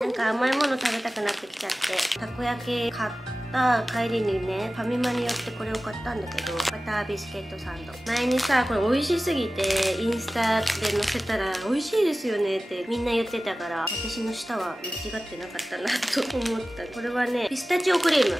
なんか甘いもの食べたくなってきちゃってたこ焼き買った帰りにねファミマに寄ってこれを買ったんだけどバタービスケットサンド。前にさこれ美味しすぎてインスタで載せたら美味しいですよねってみんな言ってたから私の舌は間違ってなかったなと思った。これはねピスタチオクリーム。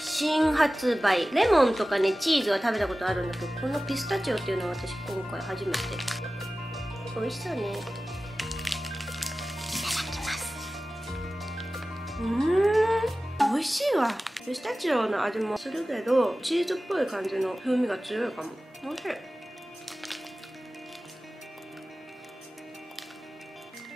新発売。レモンとかねチーズは食べたことあるんだけどこのピスタチオっていうのは私今回初めて。美味しそうね。しいわ。ピスタチオの味もするけどチーズっぽい感じの風味が強いかも。美味しい。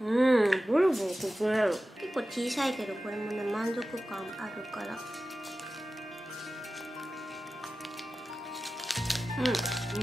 うんボロボロこぼれる。結構小さいけどこれもね満足感あるから。うん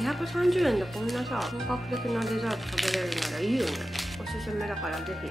230円でこんなさ本格的なデザート食べれるならいいよね。おすすめだからぜひ。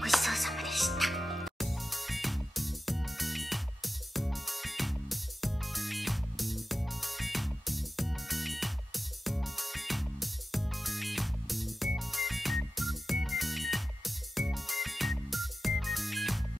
ごちそう